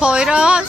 Poyraz.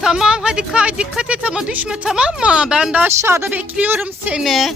Tamam hadi kay dikkat et ama düşme tamam mı? Ben de aşağıda bekliyorum seni.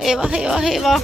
Eyvah eyvah eyvah.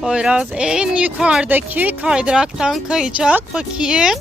Poyraz en yukarıdaki kaydıraktan kayacak. Bakayım.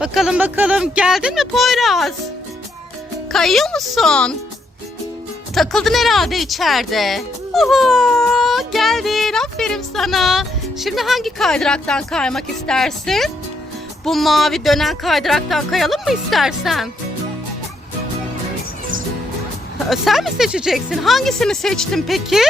Bakalım bakalım. Geldin mi Poyraz? Kayıyor musun? Takıldın herhalde içeride. Oho, geldin. Aferin sana. Şimdi hangi kaydıraktan kaymak istersin? Bu mavi dönen kaydıraktan kayalım mı istersen? Sen mi seçeceksin? Hangisini seçtin peki?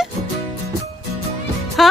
Ha?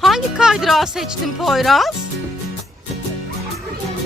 Hangi kaydırağı seçtin Poyraz?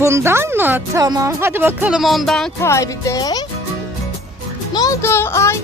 Bundan mı? Tamam. Hadi bakalım ondan kay bir de. Ne oldu? Ay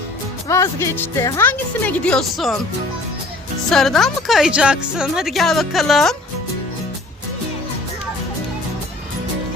vazgeçti. Hangisine gidiyorsun? Sarıdan mı kayacaksın? Hadi gel bakalım.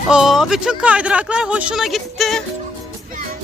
Oo, bütün kaydıraklar hoşuna gitti.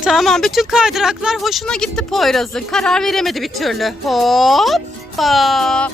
Tamam, bütün kaydıraklar hoşuna gitti Poyraz'ın. Karar veremedi bir türlü. Hoppa.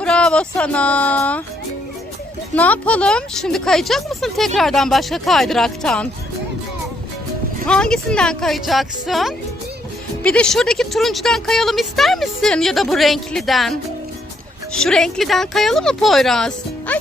Bravo sana. Ne yapalım? Şimdi kayacak mısın tekrardan başka kaydıraktan? Hangisinden kayacaksın? Bir de şuradaki turuncudan kayalım ister misin? Ya da bu renkliden. Şu renkliden kayalım mı Poyraz? Ay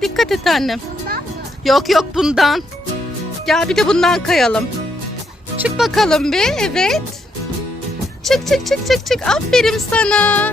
dikkat et annem. Yok yok bundan. Gel bir de bundan kayalım. Çık bakalım bir. Evet. Çık çık çık çık çık. Aferin sana.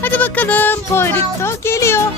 Hadi bakalım. Poyrito geliyor.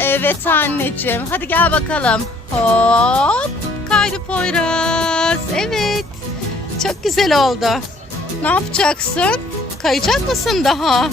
Evet anneciğim. Hadi gel bakalım. Hop. Kaydı Poyraz. Evet. Çok güzel oldu. Ne yapacaksın? Kayacak mısın daha?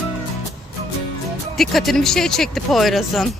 Dikkatini bir şey çekti Poyraz'ın.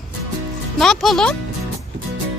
Ne yapalım?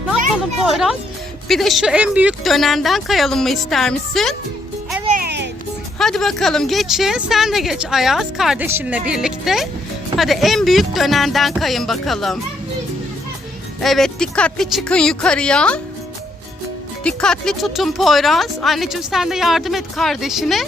Ne yapalım Poyraz? Bir de şu en büyük dönenden kayalım mı ister misin? Evet. Hadi bakalım geçin. Sen de geç Ayaz kardeşinle birlikte. Hadi en büyük dönenden kayın bakalım. Evet dikkatli çıkın yukarıya. Dikkatli tutun Poyraz. Anneciğim sen de yardım et kardeşine.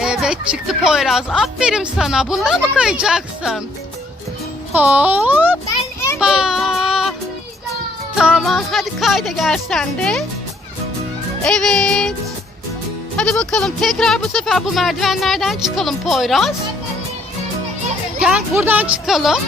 Evet çıktı Poyraz. Aferin sana. Bundan mı kayacaksın? Hop. Ben en. Tamam hadi kay da gel sen de. Evet. Hadi bakalım tekrar bu sefer bu merdivenlerden çıkalım Poyraz. Gel buradan çıkalım.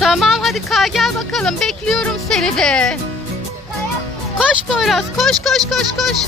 Tamam hadi kay gel bakalım bekliyorum seni de. Koş Poyraz koş koş koş koş.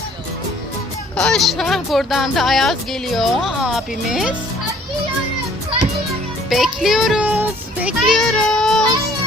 Koş. Ha, buradan da Ayaz geliyor abimiz. Bekliyoruz. Bekliyoruz.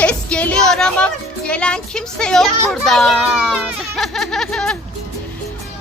Ses geliyor ama gelen kimse yok burada.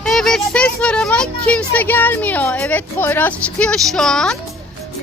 evet ses var ama kimse gelmiyor. Evet Poyraz çıkıyor şu an.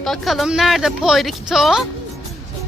Bakalım nerede Poyrikto?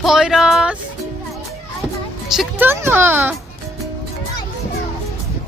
Poyraz. Çıktın mı?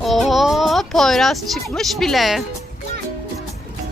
Oo Poyraz çıkmış bile.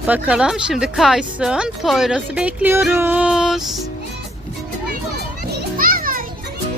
Bakalım şimdi kaysın. Poyraz'ı bekliyoruz.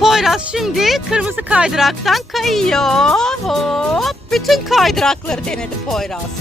Poyraz şimdi kırmızı kaydıraktan kayıyor. Hop. Bütün kaydırakları denedi Poyraz.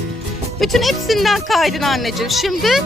Bütün hepsinden kaydın anneciğim. Şimdi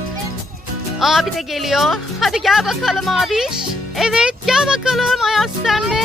abi de geliyor. Hadi gel bakalım abiş. Evet gel bakalım Ayaz sen de.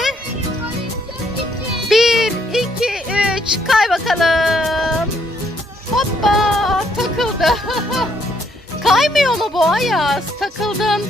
Bir, iki, üç. Kay bakalım. Hoppa takıldı. Kaymıyor mu bu Ayaz? Takıldın.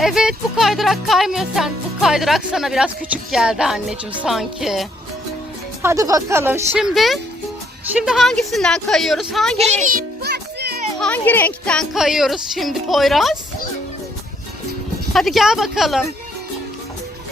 Evet bu kaydırak kaymıyor sen. Bu kaydırak sana biraz küçük geldi anneciğim sanki. Hadi bakalım şimdi. Şimdi hangisinden kayıyoruz? Hangi renk, hangi renkten kayıyoruz şimdi Poyraz? Hadi gel bakalım.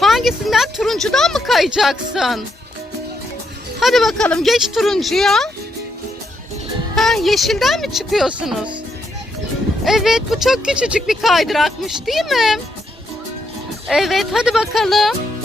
Hangisinden? Turuncudan mı kayacaksın? Hadi bakalım geç turuncuya. Ha, yeşilden mi çıkıyorsunuz? Evet bu çok küçücük bir kaydırakmış değil mi? Evet hadi bakalım.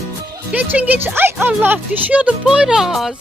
Geçin geç. Ay Allah düşüyordum Poyraz.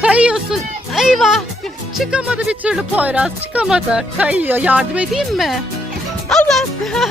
Kayıyorsun. Eyvah çıkamadı bir türlü Poyraz çıkamadı. Kayıyor yardım edeyim mi? Allah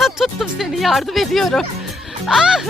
tuttum seni yardım ediyorum. Ah!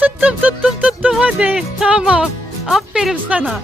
tuttum tuttum tuttum hadi. Tamam. Aferin sana.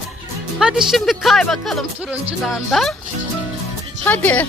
Hadi şimdi kay bakalım turuncudan da. Hadi.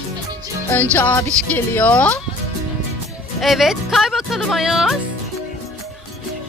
Önce abiş geliyor. Evet kay bakalım Ayaz.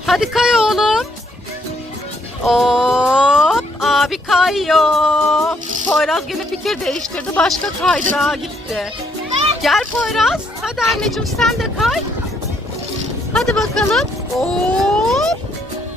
Hadi kay oğlum. Hop abi kayıyor. Poyraz gene fikir değiştirdi. Başka kaydırağa gitti. Gel Poyraz. Hadi anneciğim sen de kay. Hadi bakalım. Hop.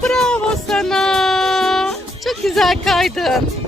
Bravo sana. Çok güzel kaydın.